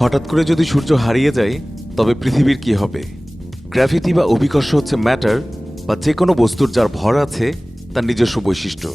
হঠাৎ করে যদি সূর্য হারিয়ে যায়, তবে পৃথিবীর কি হবে? গ্র্যাভিটি বা অভিকর্ষ হচ্ছে ম্যাটার বা যে কোনো বস্তুর যার ভর আছে, তার নিজস্ব বৈশিষ্ট্য।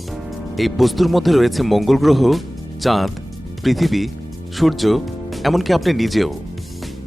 এই বস্তুর মধ্যে রয়েছে মঙ্গল গ্রহ, চাঁদ, পৃথিবী, সূর্য, এমনকি আপনি নিজেও।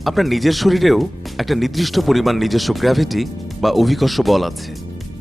আপনার নিজের শরীরেও একটা নির্দিষ্ট পরিমাণ নিজস্ব গ্র্যাভিটি বা অভিকর্ষ বল আছে।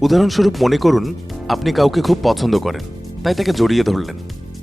উদাহরণস্বরূপ মনে করুন, আপনি কাউকে খুব পছন্দ করেন, তাই তাকে জড়িয়ে ধরলেন।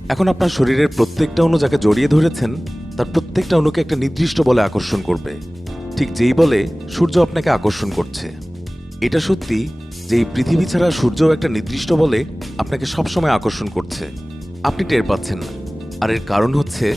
এখন আপনার শরীরের প্রত্যেকটা অণু যাকে জড়িয়ে ধরেছেন, তার প্রত্যেকটা অণুকে একটা নির্দিষ্ট বলে আকর্ষণ করবে। ঠিক যেই বলে সূর্য আপনাকে আকর্ষণ করছে। এটা সত্যি যে এই পৃথিবী ছাড়া সূর্যও একটা নির্দিষ্ট বলে আপনাকে সবসময় আকর্ষণ করছে। আপনি টের পাচ্ছেন না। আর এর কারণ হচ্ছে,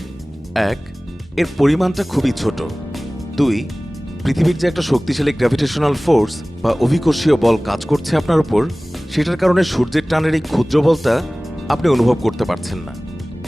এক, এর পরিমাণটা খুবই ছোট। দুই, পৃথিবীর যে একটা শক্তিশালী গ্র্যাভিটেশনাল ফোর্স বা অভিকর্ষীয় বল কাজ করছে আপনার উপর, সেটার কারণে সূর্যের টানের এই ক্ষুদ্র বলটা আপনি অনুভব করতে পারছেন না।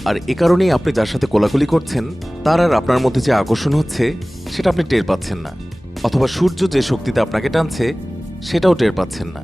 আর এ কারণেই আপনি যার সাথে কোলাকুলি করছেন, তার আর আপনার মধ্যে যে আকর্ষণ হচ্ছে, সেটা আপনি টের পাচ্ছেন না। অথবা সূর্য যে শক্তিতে আপনাকে টানছে, সেটাও টের পাচ্ছেন না।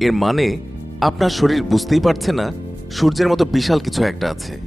এর মানে আপনার শরীর বুঝতেই পারছে না, সূর্যের মতো বিশাল কিছু একটা আছে।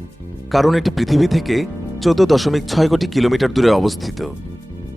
কারণ এটি পৃথিবী থেকে চোদ্দ দশমিক ছয় কোটি কিলোমিটার দূরে অবস্থিত।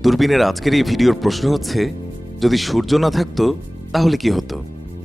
দূরবীনের আজকের এই ভিডিওর প্রশ্ন হচ্ছে, যদি সূর্য না থাকতো, তাহলে কি হতো?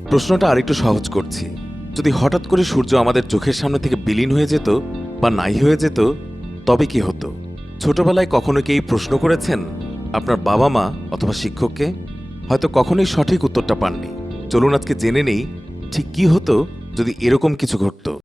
প্রশ্নটা আরেকটু সহজ করছি। যদি হঠাৎ করে সূর্য আমাদের চোখের সামনে থেকে বিলীন হয়ে যেত বা নাই হয়ে যেত, তবে কি হতো? ছোটবেলায় কখনো কি এই প্রশ্ন করেছেন আপনার বাবা মা অথবা শিক্ষককে? হয়তো কখনোই সঠিক উত্তরটা পাননি। চলুন আজকে জেনে নেই ঠিক কি হতো যদি এরকম কিছু ঘটতো।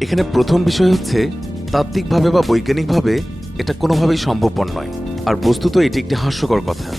এখানে প্রথম বিষয় হচ্ছে তাত্ত্বিকভাবে বা বৈজ্ঞানিকভাবে এটা কোনোভাবেই সম্ভবপর নয়। আর বস্তুত এটি একটি হাস্যকর কথা,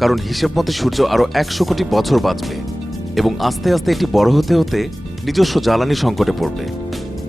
কারণ হিসেব মতে সূর্য আরও একশো কোটি বছর বাঁচবে এবং আস্তে আস্তে এটি বড় হতে হতে নিজস্ব জ্বালানি সংকটে পড়বে।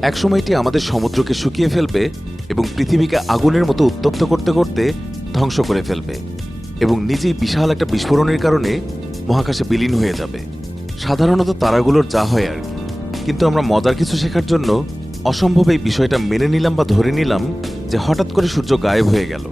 একসময় এটি আমাদের সমুদ্রকে শুকিয়ে ফেলবে এবং পৃথিবীকে আগুনের মতো উত্তপ্ত করতে করতে ধ্বংস করে ফেলবে এবং নিজেই বিশাল একটা বিস্ফোরণের কারণে মহাকাশে বিলীন হয়ে যাবে। সাধারণত তারাগুলোর যা হয় আর কিন্তু আমরা মজার কিছু শেখার জন্য অসম্ভব এই বিষয়টা মেনে নিলাম বা ধরে নিলাম যে হঠাৎ করে সূর্য গায়েব হয়ে গেল।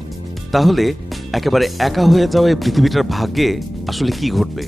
তাহলে একেবারে একা হয়ে যাওয়া এই পৃথিবীটার ভাগ্যে আসলে কি ঘটবে?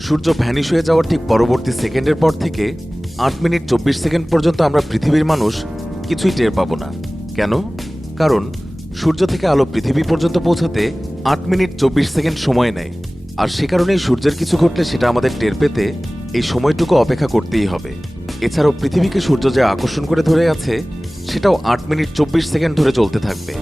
সূর্য ভ্যানিশ হয়ে যাওয়ার ঠিক পরবর্তী সেকেন্ডের পর থেকে আট মিনিট চব্বিশ সেকেন্ড পর্যন্ত আমরা পৃথিবীর মানুষ কিছুই টের পাবো না। কেন? কারণ সূর্য থেকে আলো পৃথিবী পর্যন্ত পৌঁছাতে আট মিনিট চব্বিশ সেকেন্ড সময় নেয়। আর সে কারণেই সূর্যের কিছু ঘটলে সেটা আমাদের টের পেতে এই সময়টুকু অপেক্ষা করতেই হবে। এছাড়াও পৃথিবীকে সূর্য যে আকর্ষণ করে ধরে আছে, সেটাও আট মিনিট চব্বিশ সেকেন্ড ধরে চলতে থাকবে।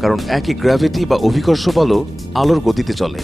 কারণ একই গ্র্যাভিটি বা অভিকর্ষ বলও আলোর গতিতে চলে।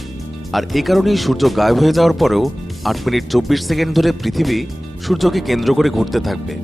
আর এ কারণেই সূর্য গায়েব হয়ে যাওয়ার পরেও আট মিনিট চব্বিশ সেকেন্ড ধরে পৃথিবী সূর্যকে কেন্দ্র করে ঘুরতে থাকবে।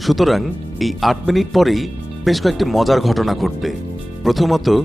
সুতরাং এই আট মিনিট পরেই বেশ কয়েকটি মজার ঘটনা ঘটবে। প্রথমত,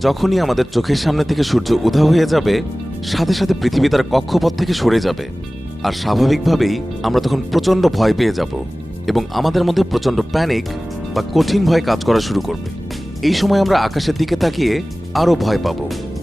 যখনই আমাদের চোখের সামনে থেকে সূর্য উধাও হয়ে যাবে, সাথে সাথে পৃথিবী তার কক্ষপথ থেকে সরে যাবে। আর স্বাভাবিকভাবেই আমরা তখন প্রচণ্ড ভয় পেয়ে যাব এবং আমাদের মধ্যে প্রচণ্ড প্যানিক বা কঠিন ভয় কাজ করা শুরু করবে। এই সময় আমরা আকাশের দিকে তাকিয়ে আরও ভয় পাব,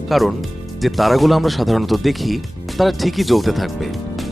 কারণ যে তারাগুলো আমরা সাধারণত দেখি, তারা ঠিকই জ্বলতে থাকবে।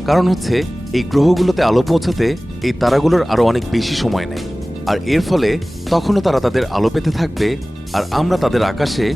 কারণ হচ্ছে, এই গ্রহগুলোতে আলো পৌঁছাতে এই তারাগুলোর আরও অনেক বেশি সময় নেয়। আর এর ফলে তখনও তারা তাদের আলো পেতে থাকবে আর আমরা তাদের আকাশে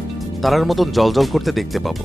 তারার মতন জলজল করতে দেখতে পাবো।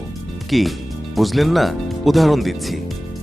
কি, বুঝলেন না? উদাহরণ দিচ্ছি।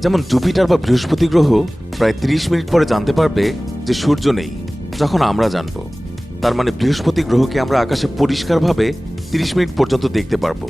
যেমন জুপিটার বা বৃহস্পতি গ্রহ প্রায় 30 মিনিট পরে জানতে পারবে যে সূর্য নেই, যখন আমরা জানব। তার মানে বৃহস্পতি গ্রহকে আমরা আকাশে পরিষ্কারভাবে 30 মিনিট পর্যন্ত দেখতে পারব।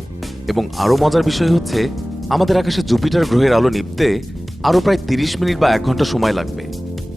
এবং আরও মজার বিষয় হচ্ছে, আমাদের আকাশে জুপিটার গ্রহের আলো নিভতে আরও প্রায় 30 মিনিট বা এক ঘণ্টা সময় লাগবে।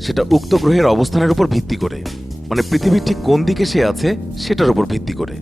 সেটা উক্ত গ্রহের অবস্থানের উপর ভিত্তি করে। মানে পৃথিবীর ঠিক কোন দিকে সে আছে, সেটার উপর ভিত্তি করে।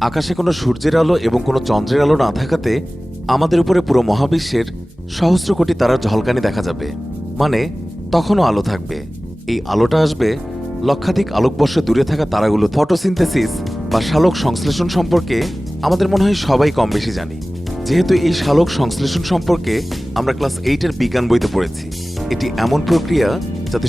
আকাশে কোনো সূর্যের আলো এবং কোনো চন্দ্রের আলো না থাকাতে আমাদের উপরে পুরো মহাবিশ্বের সহস্র কোটি তারার ঝলকানি দেখা যাবে। মানে তখনও আলো থাকবে। এই আলোটা আসবে লক্ষাধিক আলোকবর্ষে দূরে থাকা তারাগুলো ফটোসিনথেসিস বা শালক সংশ্লেষণ সম্পর্কে আমাদের মনে হয় সবাই কম বেশি জানি। যেহেতু এই শালক সংশ্লেষণ সম্পর্কে আমরা ক্লাস এইটের বিজ্ঞান বইতে পড়েছি। এটি এমন প্রক্রিয়া যাতে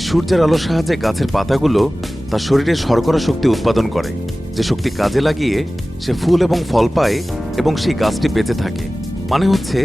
সূর্যের আলোর সাহায্যে গাছের পাতাগুলো তার শরীরে শর্করা শক্তি উৎপাদন করে। যে শক্তি কাজে লাগিয়ে সে ফুল এবং ফল পায় এবং সেই গাছটি বেঁচে থাকে। মানে হচ্ছে,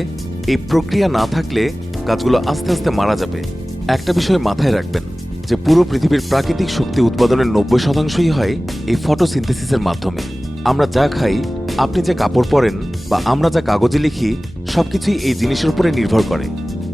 এই প্রক্রিয়া না থাকলে গাছগুলো আস্তে আস্তে মারা যাবে। একটা বিষয় মাথায় রাখবেন, যে পুরো পৃথিবীর প্রাকৃতিক শক্তি উৎপাদনের নব্বই শতাংশই হয় এই ফটোসিনথেসিসের মাধ্যমে। আমরা যা খাই, আপনি যে কাপড় পরেন বা আমরা যা কাগজে লিখি, সবকিছুই এই জিনিসের উপরে নির্ভর করে।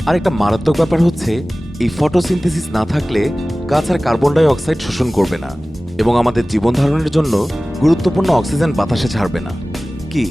আর একটা মারাত্মক ব্যাপার হচ্ছে, এই ফটোসিনথেসিস না থাকলে গাছ আর কার্বন ডাই অক্সাইড শোষণ করবে না এবং আমাদের জীবন ধারণের জন্য গুরুত্বপূর্ণ অক্সিজেন বাতাসে ছাড়বে না। কি,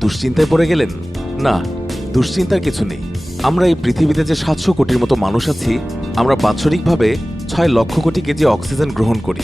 দুশ্চিন্তায় পড়ে গেলেন? না, দুশ্চিন্তার কিছু নেই। আমরা এই পৃথিবীতে যে সাতশো কোটির মতো মানুষ আছি, আমরা বাৎসরিকভাবে ছয় লক্ষ কোটি কেজি অক্সিজেন গ্রহণ করি।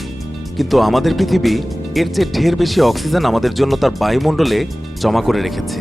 কিন্তু আমাদের পৃথিবী এর চেয়ে ঢের বেশি অক্সিজেন আমাদের জন্য তার বায়ুমণ্ডলে জমা করে রেখেছে।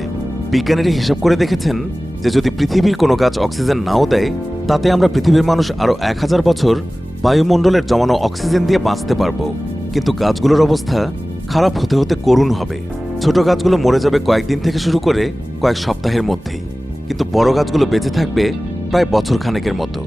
বিজ্ঞানীরা হিসাব করে দেখেছেন যে যদি পৃথিবীর কোনো গাছ অক্সিজেন নাও দেয়, তাতে আমরা পৃথিবীর মানুষ আরও এক হাজার বছর বায়ুমণ্ডলের জমানো অক্সিজেন দিয়ে বাঁচতে পারব। কিন্তু গাছগুলোর অবস্থা খারাপ হতে হতে করুণ হবে। ছোট গাছগুলো মরে যাবে কয়েকদিন থেকে শুরু করে কয়েক সপ্তাহের মধ্যেই। কিন্তু বড় গাছগুলো বেঁচে থাকবে প্রায় বছর খানেকের মতো।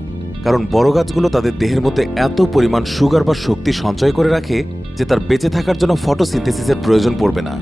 কারণ বড় গাছগুলো তাদের দেহের মধ্যে এত পরিমাণ সুগার বা শক্তি সঞ্চয় করে রাখে যে তার বেঁচে থাকার জন্য ফটোসিনথেসিসের প্রয়োজন পড়বে না,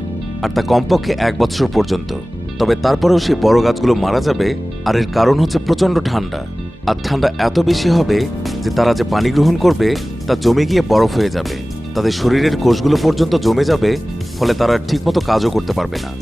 আর তা কমপক্ষে এক বছর পর্যন্ত। তবে তারপরেও সেই বড় গাছগুলো মারা যাবে, আর এর কারণ হচ্ছে প্রচণ্ড ঠান্ডা। আর ঠান্ডা এত বেশি হবে যে তারা যে পানি গ্রহণ করবে তা জমে গিয়ে বরফ হয়ে যাবে। তাদের শরীরের কোষগুলো পর্যন্ত জমে যাবে ফলে তারা ঠিকমতো কাজও করতে পারবে না।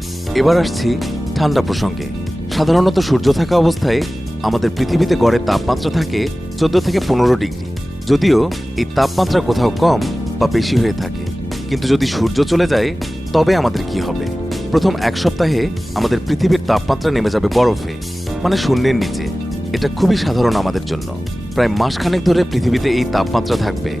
এবার আসছি ঠান্ডা প্রসঙ্গে। সাধারণত সূর্য থাকা অবস্থায় আমাদের পৃথিবীতে গড়ে তাপমাত্রা থাকে চোদ্দ থেকে পনেরো ডিগ্রি। যদিও এই তাপমাত্রা কোথাও কম বা বেশি হয়ে থাকে। কিন্তু যদি সূর্য চলে যায়, তবে আমাদের কি হবে? প্রথম এক সপ্তাহে আমাদের পৃথিবীর তাপমাত্রা নেমে যাবে বরফে মানে শূন্যের নিচে। এটা খুবই সাধারণ আমাদের জন্য। প্রায় মাসখানেক ধরে পৃথিবীতে এই তাপমাত্রা থাকবে।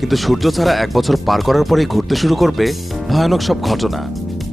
কিন্তু সূর্য ছাড়া এক বছর পার করার পরেই ঘুরতে শুরু করবে ভয়ানক সব ঘটনা।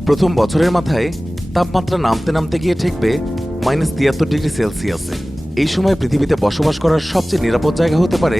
প্রথম বছরের মাথায় তাপমাত্রা নামতে নামতে গিয়ে ঠেকবে মাইনাস তিয়াত্তর ডিগ্রি সেলসিয়াসে। এই সময় পৃথিবীতে বসবাস করার সবচেয়ে নিরাপদ জায়গা হতে পারে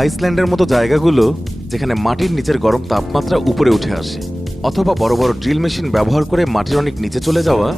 আইসল্যান্ডের মতো জায়গাগুলো যেখানে মাটির নিচের গরম তাপমাত্রা উপরে উঠে আসে। অথবা বড় বড় ড্রিল মেশিন ব্যবহার করে মাটির অনেক নিচে চলে যাওয়া,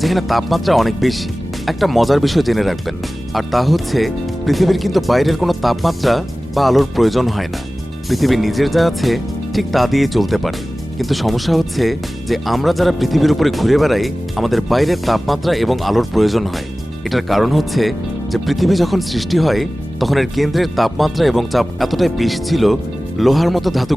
যেখানে তাপমাত্রা অনেক বেশি। একটা মজার বিষয় জেনে রাখবেন, আর তা হচ্ছে পৃথিবীর কিন্তু বাইরের কোনো তাপমাত্রা বা আলোর প্রয়োজন হয় না। পৃথিবী নিজের যা আছে, ঠিক তা দিয়েই চলতে পারে। কিন্তু সমস্যা হচ্ছে যে আমরা যারা পৃথিবীর উপরে ঘুরে বেড়াই, আমাদের বাইরের তাপমাত্রা এবং আলোর প্রয়োজন হয়। এটার কারণ হচ্ছে যে পৃথিবী যখন সৃষ্টি হয়, তখন এর কেন্দ্রের তাপমাত্রা এবং চাপ এতটাই বেশি ছিল, লোহার মতো ধাতু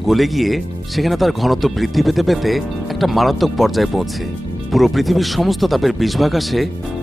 গলে গিয়ে সেখানে তার ঘনত্ব বৃদ্ধি পেতে পেতে একটা মারাত্মক পর্যায়ে পৌঁছে। পুরো পৃথিবীর সমস্ত তাপের বিশ ভাগ আসে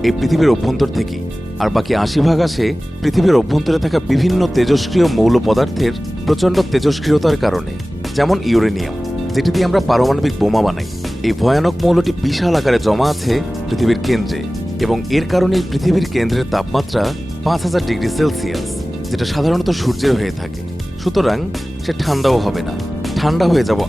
এই পৃথিবীর অভ্যন্তর থেকেই। আর বাকি আশি ভাগ আসে পৃথিবীর অভ্যন্তরে থাকা বিভিন্ন তেজস্ক্রিয় মৌল পদার্থের প্রচণ্ড তেজস্ক্রিয়তার কারণে, যেমন ইউরেনিয়াম, যেটি দিয়ে আমরা পারমাণবিক বোমা বানাই। এই ভয়ানক মৌলটি বিশাল আকারে জমা আছে পৃথিবীর কেন্দ্রে এবং এর কারণেই পৃথিবীর কেন্দ্রের তাপমাত্রা পাঁচ হাজার ডিগ্রি সেলসিয়াস, যেটা সাধারণত সূর্যের হয়ে থাকে। সুতরাং সে ঠান্ডাও হবে না। ঠান্ডা হয়ে যাব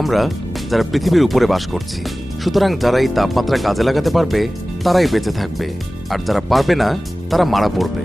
আমরা, যারা পৃথিবীর উপরে বাস করছি। সুতরাং যারা এই তাপমাত্রা কাজে লাগাতে পারবে, তারাই বেঁচে থাকবে। আর যারা পারবে না, তারা মারা পড়বে।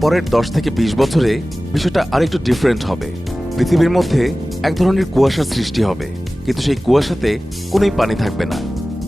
পরের দশ থেকে বিশ বছরে বিষয়টা আরেকটু ডিফারেন্ট হবে। পৃথিবীর মধ্যে এক ধরনের কুয়াশার সৃষ্টি হবে। কিন্তু সেই কুয়াশাতে কোনোই পানি থাকবে না।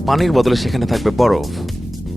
পানির বদলে সেখানে থাকবে বরফ।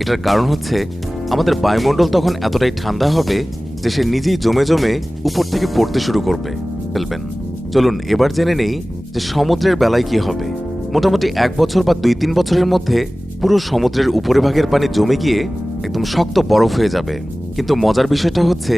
এটার কারণ হচ্ছে, আমাদের বায়ুমণ্ডল তখন এতটাই ঠান্ডা হবে যে সে নিজেই জমে জমে উপর থেকে পড়তে শুরু করবে। ফেলবেন। চলুন, এবার জেনে নেই যে সমুদ্রের বেলায় কি হবে। মোটামুটি এক বছর বা দুই তিন বছরের মধ্যে পুরো সমুদ্রের উপরে ভাগের পানি জমে গিয়ে একদম শক্ত বরফ হয়ে যাবে। কিন্তু মজার বিষয়টা হচ্ছে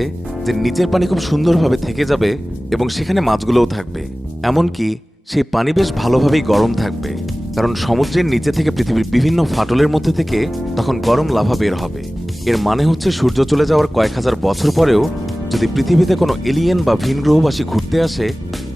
যে নিচের পানি খুব সুন্দরভাবে থেকে যাবে এবং সেখানে মাছগুলোও থাকবে। এমনকি সেই পানি বেশ ভালোভাবেই গরম থাকবে। কারণ সমুদ্রের নিচে থেকে পৃথিবীর বিভিন্ন ফাটলের মধ্যে থেকে তখন গরম লাভা বের হবে। এর মানে হচ্ছে সূর্য চলে যাওয়ার কয়েক হাজার বছর পরেও যদি পৃথিবীতে কোনো এলিয়েন বা ভিন গ্রহবাসী ঘুরতে আসে,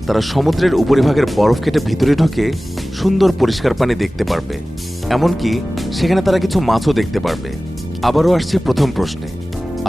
তারা সমুদ্রের উপরিভাগের বরফ কেটে ভিতরে ঢুকে সুন্দর পরিষ্কার পানি দেখতে পারবে। এমনকি সেখানে তারা কিছু মাছও দেখতে পারবে। আবারও আসছে প্রথম প্রশ্নে,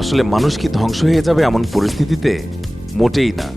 আসলে মানুষ কি ধ্বংস হয়ে যাবে এমন পরিস্থিতিতে? মোটেই না।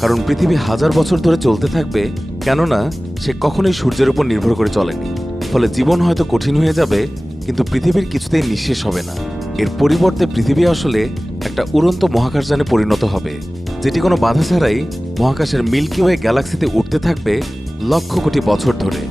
কারণ পৃথিবী হাজার বছর ধরে চলতে থাকবে, কেননা সে কখনোই সূর্যের উপর নির্ভর করে চলেনি। ফলে জীবন হয়তো কঠিন হয়ে যাবে, কিন্তু পৃথিবীর কিছুতেই নিঃশেষ হবে না। এর পরিবর্তে পৃথিবী আসলে একটা উড়ন্ত মহাকাশযানে পরিণত হবে, যেটি কোনো বাধা ছাড়াই মহাকাশের মিল্কি ওয়ে গ্যালাক্সিতে উঠতে থাকবে লক্ষ কোটি বছর ধরে,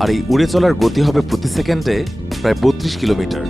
আর এই উড়ে চলার গতি হবে প্রতি সেকেন্ডে প্রায় বত্রিশ কিলোমিটার।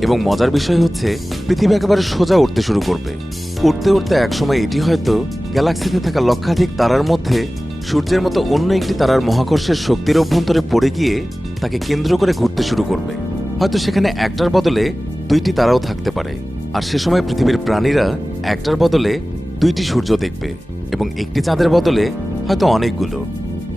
এবং মজার বিষয় হচ্ছে, পৃথিবী একেবারে সোজা উঠতে শুরু করবে। উঠতে উঠতে একসময় এটি হয়তো গ্যালাক্সিতে থাকা লক্ষাধিক তারার মধ্যে সূর্যের মতো অন্য একটি তারার মহাকর্ষের শক্তির অভ্যন্তরে পড়ে গিয়ে তাকে কেন্দ্র করে ঘুরতে শুরু করবে। হয়তো সেখানে একটার বদলে দুইটি তারাও থাকতে পারে। আর সে সময় পৃথিবীর প্রাণীরা একটার বদলে দুইটি সূর্য দেখবে এবং একটি চাঁদের বদলে হয়তো অনেকগুলো।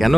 কেন?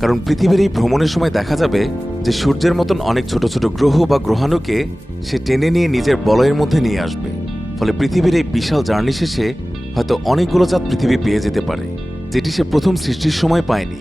কারণ পৃথিবীর এই ভ্রমণের সময় দেখা যাবে যে সূর্যের মতন অনেক ছোট ছোট গ্রহ বা গ্রহাণুকে সে টেনে নিয়ে নিজের বলয়ের মধ্যে নিয়ে আসবে। ফলে পৃথিবীর এই বিশাল জার্নি শেষে হয়তো অনেকগুলো চাঁদ পৃথিবী পেয়ে যেতে পারে, যেটি সে প্রথম সৃষ্টির সময় পায়নি।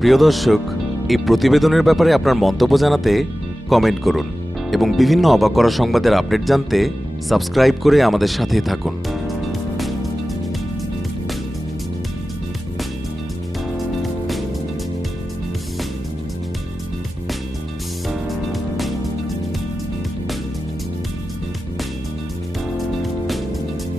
প্রিয় দর্শক, এই প্রতিবেদনের ব্যাপারে আপনার মন্তব্য জানাতে কমেন্ট করুন এবং বিভিন্ন অবাক করা সংবাদের আপডেট জানতে সাবস্ক্রাইব করে আমাদের সাথে থাকুন।